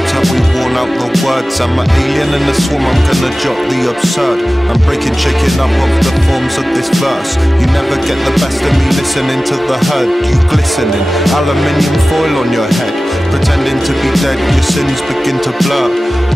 have we worn out the words? I'm an alien in the swarm, I'm gonna jot the absurd. I'm breaking, shaking up of the forms of this verse. You never get the best of me listening to the herd. You glistening, aluminium foil on your head. Pretending to be dead, your sins begin to blur.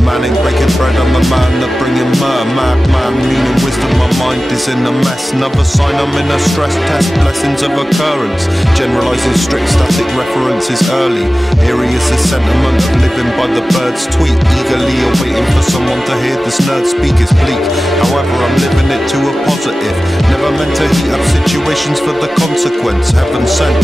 Man ain't breaking bread, I'm the that bringing myrrh. Madman, meaning wisdom, my mind is in a mess. Another sign I'm in a stress test, blessings of occurrence. Generalizing strict static references early. Eerie is the sentiment of living by the birds tweet. Eagerly awaiting for someone to hear this nerd speak. It's bleak. However, I'm living it to a positive. Never meant to heat up situations for the consequence. Heaven sent,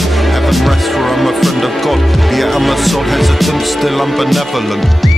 heaven rest, for I'm a friend of God. Be it I'm a soul hesitant, still I'm benevolent.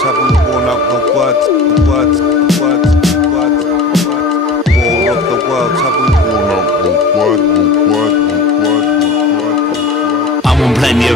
Have we worn out the words? Words, words,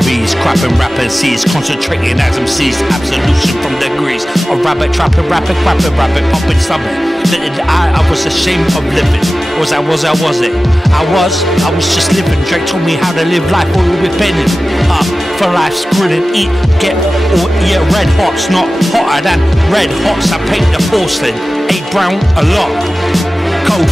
ease, crapping rapping seas, concentrating as I'm seized, absolution from degrees. A rabbit trapping, rapping, crapping, rabbit, popping stomach. That I, I was ashamed of living. Was I, was I, was it? I was, I was just living. Drake told me how to live life all with penning. Up for life's grinning, eat, get, or eat red hots, not hotter than red hots. I paint the porcelain, ate brown a lot cold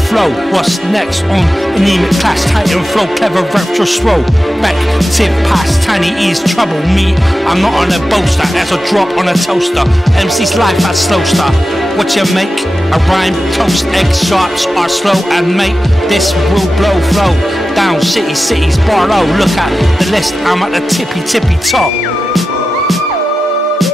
flow. What's next on anemic class? Titan flow, clever rapturous roll. Back, tip past, tiny ease, trouble me. I'm not on a boaster, as a drop on a toaster. MC's life at slow star. What you make? A rhyme, toast, egg sharps are slow and make this will blow flow. Down city, cities, Barlow. Look at the list, I'm at the tippy tippy top.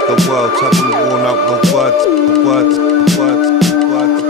War the world. Have we worn out the words? Words, words, words, words.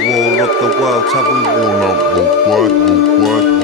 War of the world. Have we worn out the words?